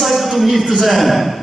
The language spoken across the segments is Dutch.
Excited om hier te zijn?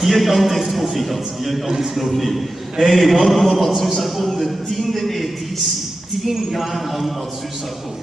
Hier kant heeft koffie hier kant nog niet. Hey, welkom op Atsusacom, de tiende editie. Tien jaar lang Atsusacom.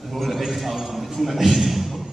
We worden echt man. ik voel me echt oud.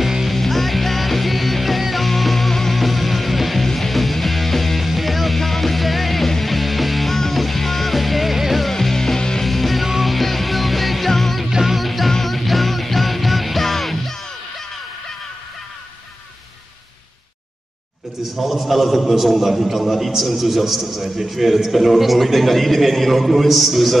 Het is half elf op een zondag, ik kan daar iets enthousiaster zijn. Ik weet het, ik ben ook moe. Ik denk dat iedereen hier ook moe is. Dus eh,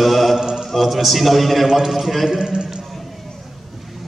laten we zien dat we iedereen wakker krijgen.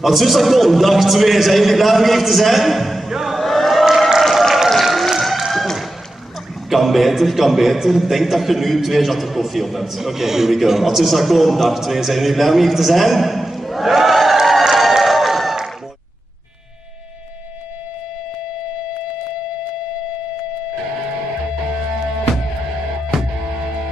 Want Susakon, dag 2, zijn jullie klaar om hier te zijn? Kan beter, kan beter. Ik denk dat je nu twee jatten koffie op hebt. Oké, here we go. Dag 2, zijn jullie blij om hier te zijn? Kandidaat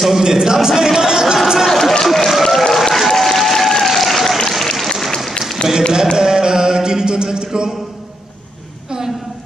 ex ook dit. Dames en heren, kandidaat nummer 2! Ben je blij bij uh, Kirito terecht te komen? Eh,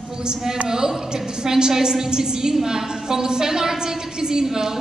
volgens mij wel. Ik heb de franchise niet gezien, maar van de fanart die ik heb gezien wel.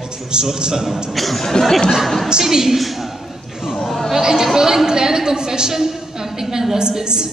Wat voor soort van auto? Chibi. Wel, ik heb wel een kleine confession. Eh, ik ben lesbisch.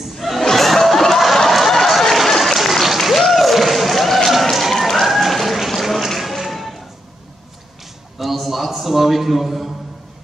Laatste wou ik nog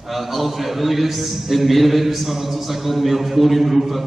eh, alle vrijwilligers en medewerkers van het Ossakon mee op podium roepen.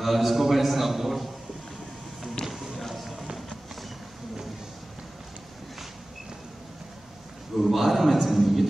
Eh, dus kom maar eens naar voren. We waren met een bier.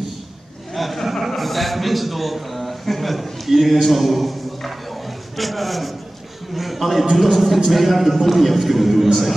We zijn een beetje dood. eh. Iedereen is wel moe. Allee, doe alsof je twee jaar de pony hebt kunnen doen, zeg.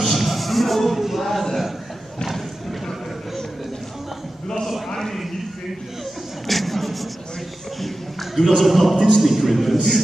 Doe alsof dat Disney Crimp is.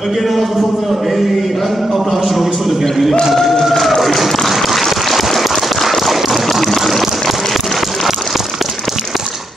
Oké, dan was de foto. Hey, een applausje nog eens voor de vrijwilligers.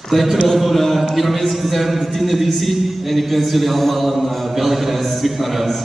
Dankjewel voor uh, hier aanwezig te zijn op de tiende editie. En ik wens jullie allemaal een uh, veilige reis terug naar huis.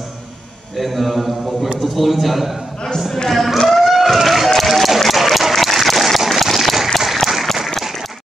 En uh, hopelijk tot volgend jaar. Luisteraars.